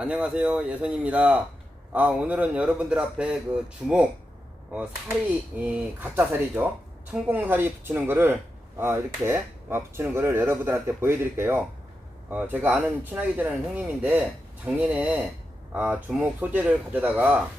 안녕하세요. 예선입니다. 아 오늘은 여러분들 앞에 그 주목 어, 살이 이, 가짜 살이죠. 천공살이 붙이는 거를 아, 이렇게 아, 붙이는 거를 여러분들한테 보여드릴게요. 어, 제가 아는 친하게 지내는 형님인데 작년에 아, 주목 소재를 가져다가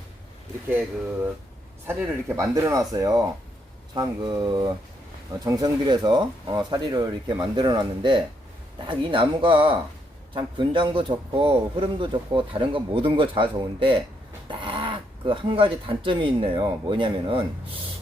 이렇게 그 사리를 이렇게 만들어 놨어요. 참 그 정성 들여서 어, 사리를 이렇게 만들어 놨는데 딱 이 나무가 참 균장도 좋고 흐름도 좋고 다른 거 모든 거 다 좋은데 딱 그 한 가지 단점이 있네요. 뭐냐면은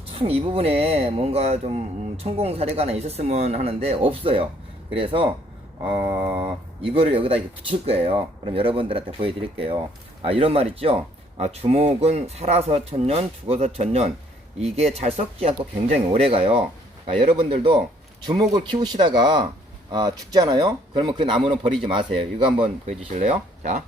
참 이 부분에 뭔가 좀 음, 천공 사례가 하나 있었으면 하는데 없어요. 그래서 어 이거를 여기다 이렇게 붙일 거예요. 그럼 여러분들한테 보여드릴게요. 아 이런 말 있죠. 아 주목은 살아서 천년 죽어서 천년. 이게 잘 썩지 않고 굉장히 오래 가요. 아, 여러분들도 주목을 키우시다가 아, 죽잖아요? 그러면 그 나무는 버리지 마세요. 이거 한번 보여주실래요? 자,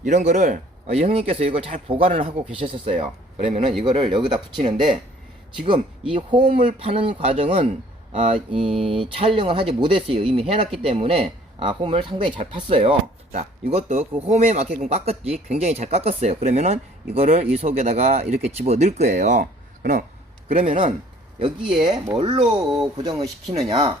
이런 거를 어, 이 형님께서 이걸 잘 보관을 하고 계셨었어요. 그러면은 이거를 여기다 붙이는데 지금 이 홈을 파는 과정은 아, 이 촬영을 하지 못했어요. 이미 해놨기 때문에 아, 홈을 상당히 잘 팠어요. 자, 이것도 그 홈에 맞게끔 깎았지 굉장히 잘 깎았어요. 그러면은 이거를 이 속에다가 이렇게 집어 넣을 거예요. 그럼 그러면은 여기에 뭘로 고정을 시키느냐?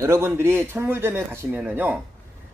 여러분들이 천물점에 가시면은요,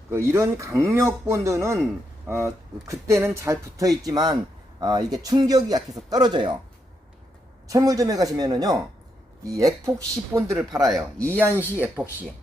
그 이런 강력 본드는 어, 그때는 잘 붙어 있지만 아, 이게 충격이 약해서 떨어져요. 천물점에 가시면은요, 이 액폭시 본드를 팔아요. 이안시 액폭시.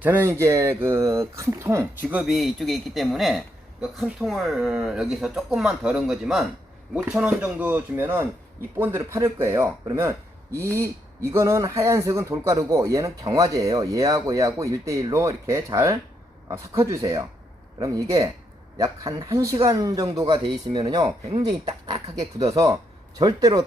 저는 이제 그 큰 통, 직업이 이쪽에 있기 때문에 그큰 통을 여기서 조금만 덜은 거지만 5천원 정도 주면은 이 본드를 팔을 거예요. 그러면 이 이거는 하얀색은 돌가루고 얘는 경화제예요. 얘하고 얘하고 1대1로 이렇게 잘 어, 섞어주세요. 그럼 이게 약 한 1시간 정도가 돼 있으면은요 굉장히 딱딱하게 굳어서 절대로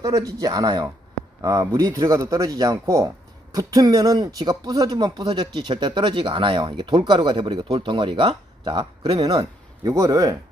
떨어지지 않아요. 아, 물이 들어가도 떨어지지 않고 붙으면은 지가 부서지면 부서졌지 절대 떨어지가 않아요. 이게 돌가루가 돼버리고 돌 덩어리가 자 그러면은 요거를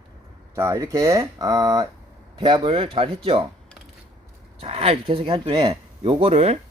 자 이렇게 아, 배합을 잘 했죠. 잘 해서 한 중에 요거를 이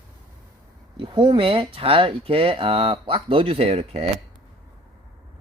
홈에 잘 이렇게 아, 꽉 넣어주세요 이렇게.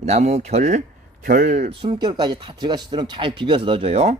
이 나무 결, 결 숨결까지 다 들어갈 수 있도록 잘 비벼서 넣어줘요.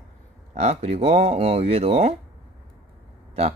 아 그리고 어, 위에도. 자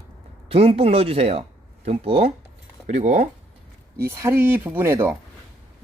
듬뿍 넣어주세요. 듬뿍. 그리고 이 사리 부분에도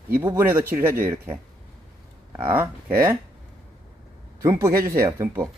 이 부분에도 칠을 해줘요 이렇게. 자 이렇게. 듬뿍 해주세요 듬뿍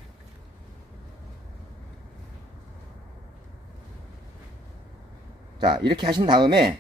자 이렇게 하신 다음에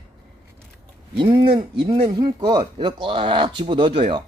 있는 있는 힘껏 이거 꼭 집어 넣어줘요.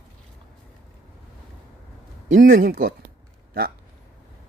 있는 힘껏. 자,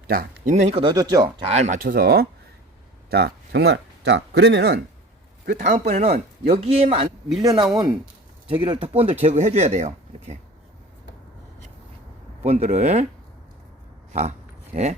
자 있는 힘껏 넣어줬죠? 잘 맞춰서. 자 정말 자 그러면은 그 다음번에는 여기에만 밀려 나온 저기를 다 본드 제거해 줘야 돼요. 이렇게. 본드를. 자 이렇게.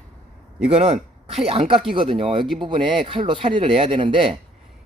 이거는 칼이 안 깎이거든요. 여기 부분에 칼로 사리를 내야 되는데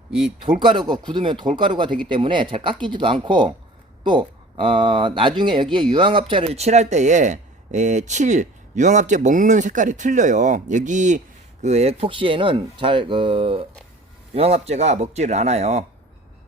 이 돌가루가 굳으면 돌가루가 되기 때문에 잘 깎이지도 않고 또 어, 나중에 여기에 유황합자를 칠할 때에 에, 칠 유황합제 먹는 색깔이 틀려요. 여기 그 액폭시에는 잘 그 유황합제가 먹지를 않아요.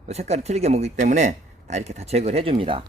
그 색깔이 틀리게 먹기 때문에 다 이렇게 다 제거를 해줍니다.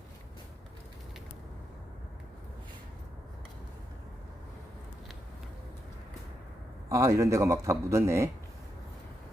아 이런 데가 막 다 묻었네.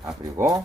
아 그리고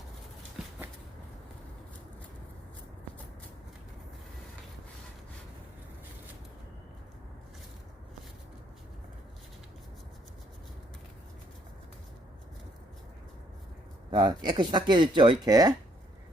자, 깨끗이 닦여졌죠, 이렇게.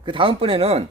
그 다음번에는,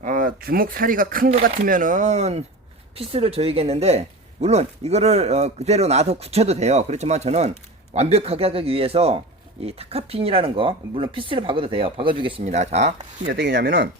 어, 주먹살이가 큰 것 같으면은, 피스를 줘야겠는데, 물론, 이거를, 어, 그대로 놔서 굳혀도 돼요. 그렇지만 저는 완벽하게 하기 위해서, 이 타카핀이라는 거, 물론 피스를 박아도 돼요. 박아 주겠습니다. 자, 핀이 어떻게 되냐면은,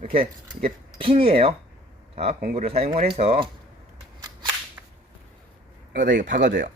이렇게, 이게 핀이에요. 자, 공구를 사용을 해서, 여기다 이거 박아줘요.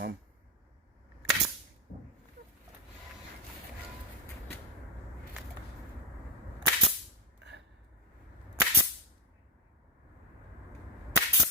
어머. 예,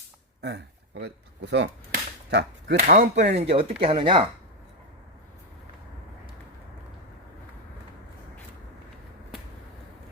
그거 바꾸서 자, 그 다음번에는 이제 어떻게 하느냐?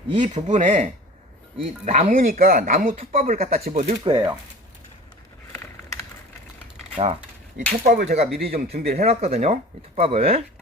이 부분에 이 나무니까 나무 톱밥을 갖다 집어 넣을 거예요. 자, 이 톱밥을 제가 미리 좀 준비를 해놨거든요. 이 톱밥을.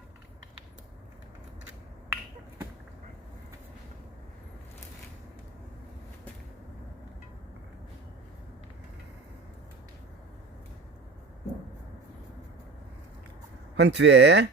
한 뒤에.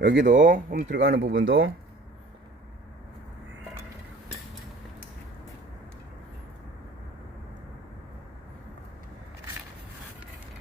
여기도 홈 들어가는 부분도.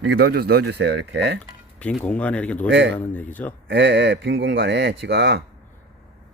이렇게 넣어주, 넣어주세요 이렇게 빈 공간에 이렇게 놓여가는 얘기죠. 예, 예, 빈 공간에 지가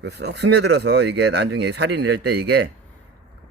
그쏙 스며들어서 이게 나중에 살이 낼 때 이게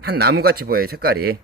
한 나무같이 보여요 색깔이.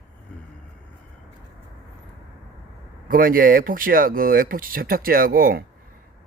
그러면 이제 에폭시 그 에폭시 접착제하고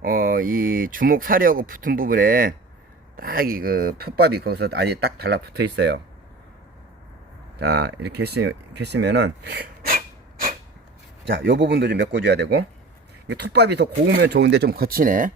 어 이 주먹 살이하고 붙은 부분에 딱 이그 푯밥이 거기서 아예 딱 달라붙어 있어요. 자 이렇게 했으, 이렇게 했으면은 자 요 부분도 좀 메꿔줘야 되고. 이 톱밥이 더 고우면 좋은데 좀 거치네.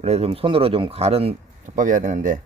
그래서 좀 손으로 좀 가른 톱밥이어야 되는데.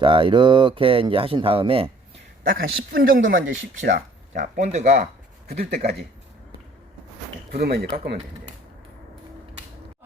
자 이렇게 이제 하신 다음에 딱 한 10분 정도만 이제 씹시다. 자 본드가 굳을 때까지. 굳으면 이제 깎으면 되는데.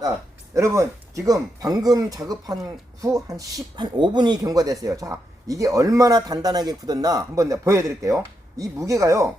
자 여러분 지금 방금 작업한 후 한 10, 한 5분이 경과됐어요. 자 이게 얼마나 단단하게 굳었나 한번 보여드릴게요 이 무게가요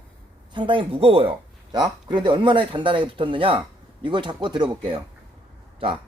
상당히 무거워요 자 그런데 얼마나 단단하게 붙었느냐 이걸 잡고 들어볼게요 자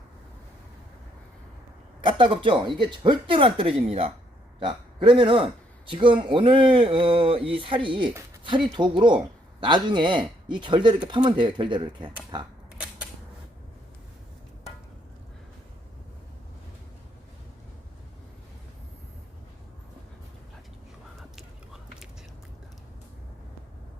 까딱없죠? 이게 절대로 안 떨어집니다. 자, 그러면은 지금 오늘 어, 이 살이 살이 도구로 나중에 이 결대로 이렇게 파면 돼요. 결대로 이렇게 다.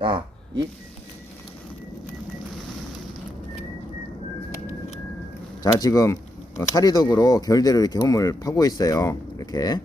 자, 이. 자 지금 어, 사리독으로 결대로 이렇게 홈을 파고 있어요. 이렇게.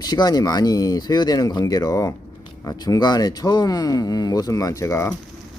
시간이 많이 소요되는 관계로 아, 중간에 처음 모습만 제가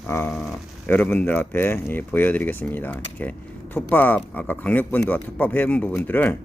아, 여러분들 앞에 예, 보여드리겠습니다. 이렇게 톱밥 아까 강력분도와 톱밥 해본 부분들을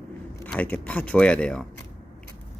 다 이렇게 파 주어야 돼요.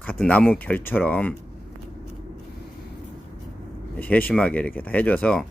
같은 나무 결처럼 세심하게 이렇게 다 해줘서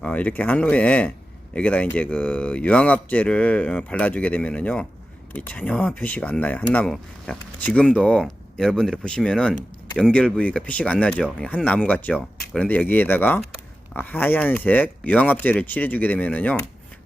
어, 이렇게 한 후에 여기다 이제 그 유황압제를 어, 발라주게 되면은요 이 전혀 표시가 안 나요. 한 나무. 자 지금도 여러분들이 보시면은 연결 부위가 표시가 안 나죠. 한 나무 같죠. 그런데 여기에다가 아, 하얀색 유황압제를 칠해주게 되면은요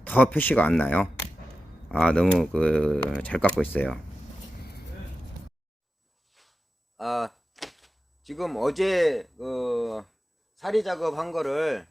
더 표시가 안 나요. 아 너무 그 잘 깎고 있어요. 아 지금 어제 그 사리 작업한 거를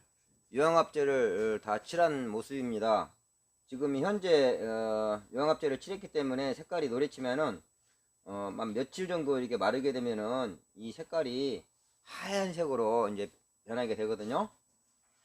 유황압제를 어, 다 칠한 모습입니다. 지금 현재 어, 유황압제를 칠했기 때문에 색깔이 노래치면은 어, 한 며칠 정도 이렇게 마르게 되면은 이 색깔이 하얀색으로 이제 변하게 되거든요.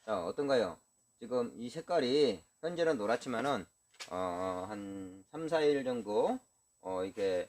자 어떤가요? 지금 이 색깔이 현재는 노랗지만은 어, 한 3, 4일 정도 어, 이렇게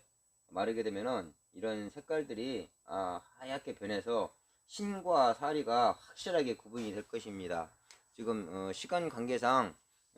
마르게 되면은 이런 색깔들이 아, 하얗게 변해서 신과 사리가 확실하게 구분이 될 것입니다. 지금 어, 시간 관계상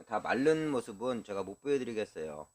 다 마른 모습은 제가 못 보여드리겠어요.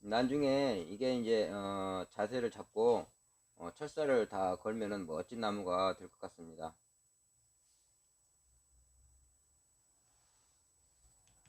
나중에 이게 이제 어, 자세를 잡고 어, 철사를 다 걸면은 멋진 나무가 될 것 같습니다.